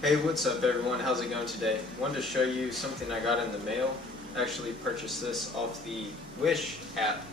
what's up everyone? How's it going today? Wanted to show you something I got in the mail. Actually purchased this off the Wish app.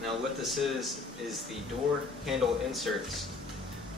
Now what this is, is the door handle inserts.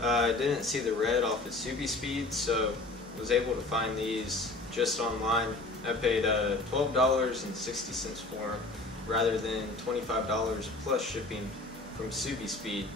Uh, I didn't see the red off of SubiSpeed, so was able to find these just online. I paid uh, $12.60 for them rather than $25 plus shipping from SubiSpeed.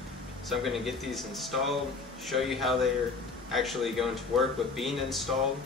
So I'm going to get these installed, show you how they're actually going to work with being installed,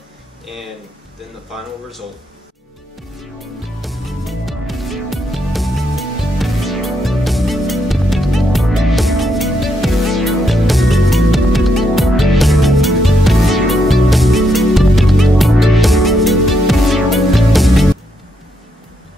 and then the final result.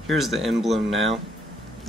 Here's the emblem now.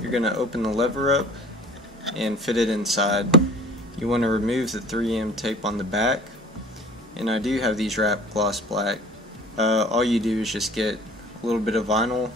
You're going to open the lever up and fit it inside. You want to remove the 3M tape on the back and I do have these wrapped gloss black. Uh, all you do is just get a little bit of vinyl,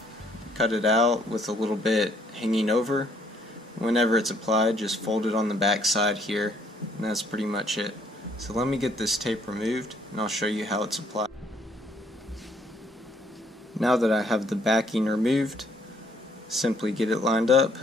cut it out with a little bit hanging over. Whenever it's applied, just fold it on the back side here, and that's pretty much it. So let me get this tape removed, and I'll show you how it's applied. Now that I have the backing removed, simply get it lined up,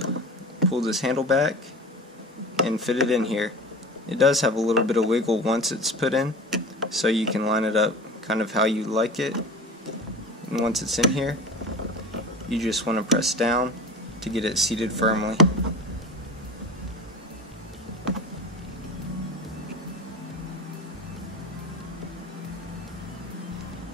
pull this handle back, and fit it in here. It does have a little bit of wiggle once it's put in, so you can line it up kind of how you like it. And once it's in here you just want to press down to get it seated firmly.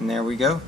And there we go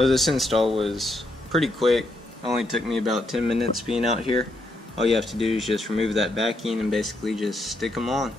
So this install was pretty quick. Only took me about 10 minutes being out here. All you have to do is just remove that backing and basically just stick them on.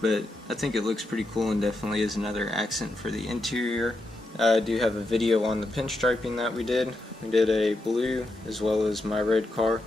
But I think it looks pretty cool and definitely is another accent for the interior. I do have a video on the pinstriping that we did. We did a blue as well as my red car.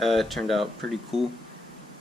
Uh, it turned out pretty cool.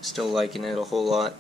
Still liking it a whole lot.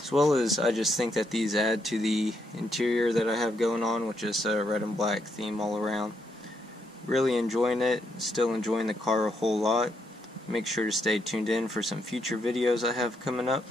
As well as I just think that these add to the interior that I have going on, which is a red and black theme all around really enjoying it, still enjoying the car a whole lot. Make sure to stay tuned in for some future videos I have coming up.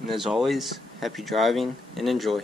And as always, happy driving and enjoy.